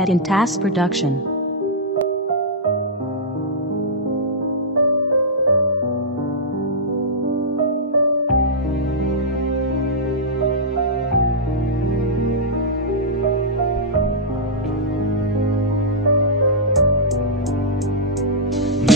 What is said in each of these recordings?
at Intas Production.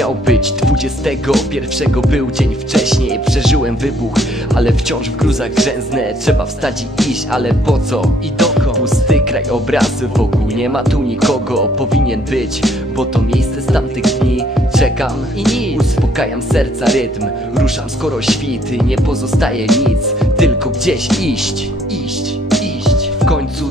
Miał być. 21 był dzień wcześniej. Przeżyłem wybuch, ale wciąż w gruzach grzęznę. Trzeba wstać i iść, ale po co? I dokąd? Pusty kraj obrazy. Wokół, nie ma tu nikogo. Powinien być, bo to miejsce z tamtych dni. Czekam i nic, uspokajam serca. Rytm Ruszam skoro świty, nie pozostaje nic Tylko gdzieś iść, iść, iść. W końcu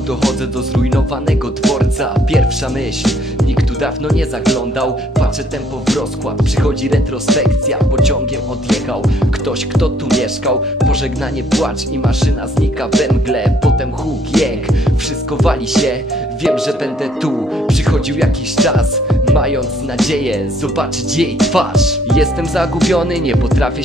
dochodzę do zrujnowanego dworca. Pierwsza myśl, nikt dawno nie zaglądał Patrzę tempo w rozkład, przychodzi retrospekcja Pociągiem odjechał. Ktoś, kto tu mieszkał Pożegnanie, płacz i maszyna znika we mgle. Potem huk, jęk, wszystko wali się. Wiem, że będę tu, przychodził jakiś czas Mając nadzieję zobaczyć jej twarz. Jestem zagubiony, nie potrafię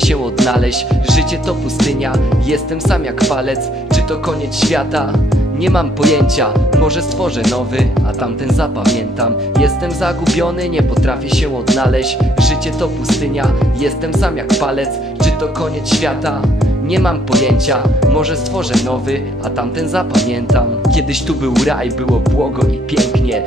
się odnaleźć. Życie to pustynia, jestem sam jak palec. Czy to koniec świata? Nie mam pojęcia, może stworzę nowy, a tamten zapamiętam. Jestem zagubiony, nie potrafię się odnaleźć. Życie to pustynia, jestem sam jak palec. Czy to koniec świata? Nie mam pojęcia, może stworzę nowy, a tamten zapamiętam Kiedyś tu był raj, było błogo i pięknie.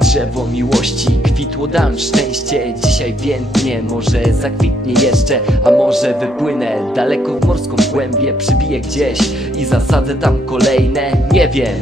Drzewo miłości, kwitło dam szczęście. Dzisiaj więdnie, może zakwitnie jeszcze A może wypłynę daleko w morską głębię. Przybiję gdzieś i zasadzę tam kolejne. Nie wiem,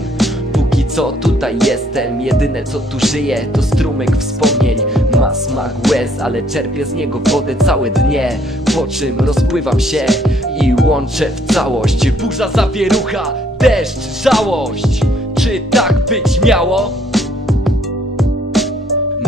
Póki co tutaj jestem, jedyne co tu żyje to strumyk wspomnień. Ma smak łez, ale czerpię z niego wodę całe dnie. Po czym rozpływam się i łączę w całość. Burza zawierucha, deszcz, żałość Czy tak być miało?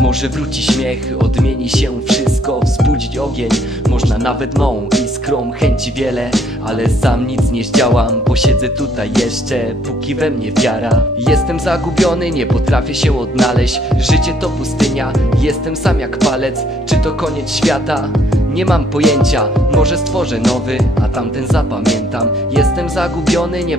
Może wróci śmiech, odmieni się wszystko Wzbudzić ogień, można nawet mą iskrą Chęci wiele, ale sam nic nie zdziałam Posiedzę tutaj jeszcze, póki we mnie wiara Jestem zagubiony, nie potrafię się odnaleźć Życie to pustynia, jestem sam jak palec Czy to koniec świata? Nie mam pojęcia, może stworzę nowy, a tamten zapamiętam. Jestem zagubiony, nie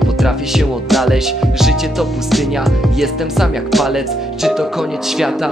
potrafię się odnaleźć. Życie to pustynia, jestem sam jak palec. Czy to koniec świata?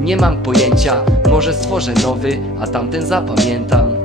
Nie mam pojęcia, może stworzę nowy, a tamten zapamiętam